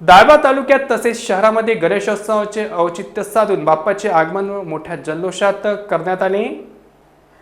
दाळबा तालुक्यात तसेच शहरामध्ये गणेशोत्सवाचे औचित्य साधून बाप्पाचे आगमन मोठ्या जल्लोषात करण्यात आले.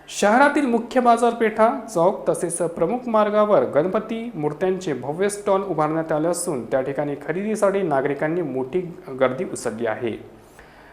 शहरातील मुख्य बाजारपेठा चौक तसेच प्रमुख मार्गावर गणपती मूर्त्यांचे भव्य स्टॉल उभारण्यात आले असून त्या ठिकाणी खरेदीसाठी नागरिकांनी मोठी गर्दी उसळली आहे.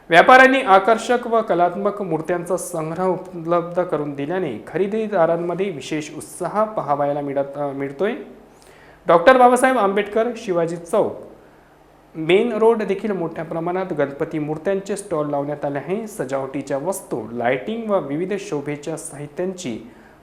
व्यापाऱ्यांनी आकर्षक व कलात्मक मूर्त्यांचा संग्रह उपलब्ध करून दिल्याने खरेदीदारांमध्ये विशेष उत्साह पाहावायला मिळत मिळतोय. Doctor Babasaheb Ambedkar Shivaji Chowk main road देखील मोठ्या प्रमाणात गणपती मूर्त्यांचे स्टॉल लावण्यात आले आहे. सजावटीच्या वस्तू लाइटिंग व विविध शोभेच्या साहित्यांची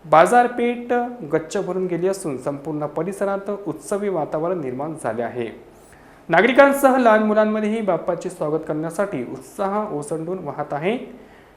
बाजारपेठ गच्च भरून गेली असून संपूर्ण परिसरात उत्सवी वातावरण निर्माण झाले आहे. नागरिकांसह लहान मुलांमध्येही बाप्पाचे स्वागत करण्यासाठी उत्साह ओसंडून वाहत आहे.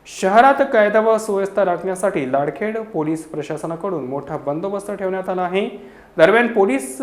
शहरात कायदा व सुव्यवस्था राखण्यासाठी लाडखेड पोलीस प्रशासनाकडून मोठा बंदोबस्त ठेवण्यात आला आहे. दरम्यान पोलीस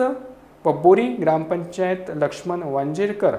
पब्बोरी ग्रामपंचायत लक्ष्मण वांजेरकर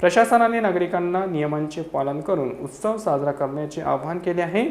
प्रशासनाने नागरिकांना नियमांचे पालन करून उत्सव साजरा करण्याचे आवाहन केले आहे.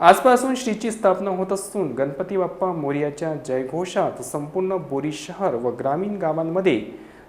आजपासून श्रीची स्थापना होत असून गणपती बाप्पा मोर्याच्या जयघोषात संपूर्ण बोरी शहर व ग्रामीण गावांमध्ये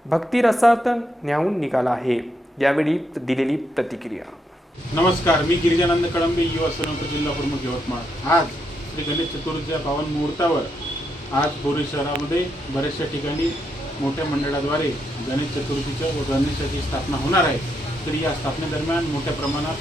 भक्तिरसात न्याहून निघाला आहे. यावेळी दिलेली प्रतिक्रिया. नमस्कार मी गिरिजानंद कळंबे युवा संयुक्त जिल्हा प्रमुख यवतमाळ. आज श्री गणेश चतुर्थीच्या पावन मुहूर्तावर आज बोरी शहरामध्ये बऱ्याचशा ठिकाणी मोठ्या मंडळाद्वारे गणेश चतुर्थीच्या व गणेशाची स्थापना होणार आहे. तरी या स्थापनेदरम्यान मोठ्या प्रमाणात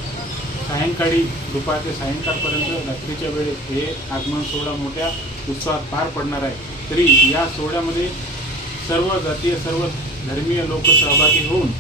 सायंकाळी दुपार ते सायंकाळपर्यंत रात्रीच्या वेळेस हे आगमन सोहळा मोठ्या उत्साहात पार पडणार आहे. तरी या सोहळ्यामध्ये सर्व जातीय सर्व धर्मीय लोक सहभागी होऊन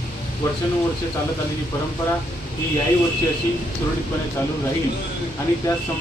वर्षानुवर्षे चालत आलेली परंपरा ही याही वर्षी अशी सुरळीतपणे चालू राहील. आणि त्या सं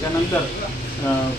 त्यानंतर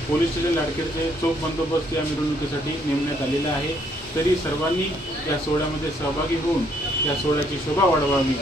पोलीस स्टेशन लाडकेचे चोख बंदोबस्त या मिरवणुकीसाठी नेमण्यात आलेला आहे. तरी सर्वांनी या सोहळ्यामध्ये सहभागी होऊन या सोहळ्याची शोभा वाढवावी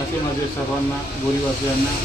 असे माझे सर्वांना गोरीवासियांना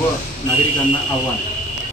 व नागरिकांना आव्हान. आहे